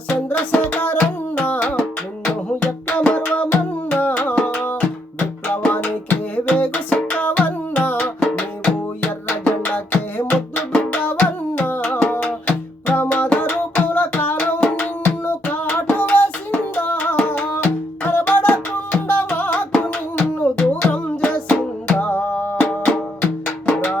Sandra sacará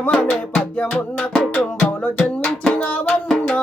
పద్యమనే పద్యమున్న కుటుంబంలో జన్మించినవన్నా.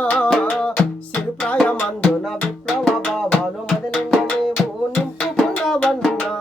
శిరుప్రాయమందున విప్లవ భావాలు మొదలైన నింపుకున్న వన్నా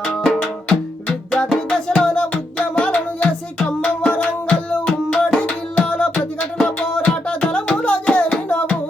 విద్యార్థి దశలోన ఉద్యమాలను చేసి ఖమ్మం వరంగల్లు ఉమ్మడి జిల్లాలో ప్రతిఘటన పోరాట దళములో చేరినవు.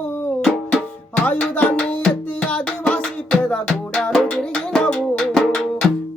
ఆయుధాన్ని ఎత్తి ఆదివాసి పేద గూడాలు తిరిగినవు.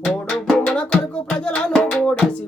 పొడుగు మన కొరకు ప్రజలను ఓడేసి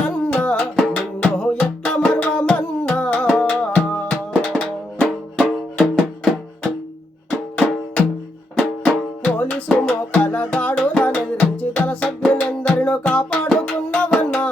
పోలీసు మోకాల దాడుల నిద్రించి తల సభ్యులందరినో కాపాడుకున్నవన్నా.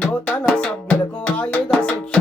నూతన సభ్యులకు ఆయుధ శిక్ష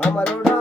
I'm a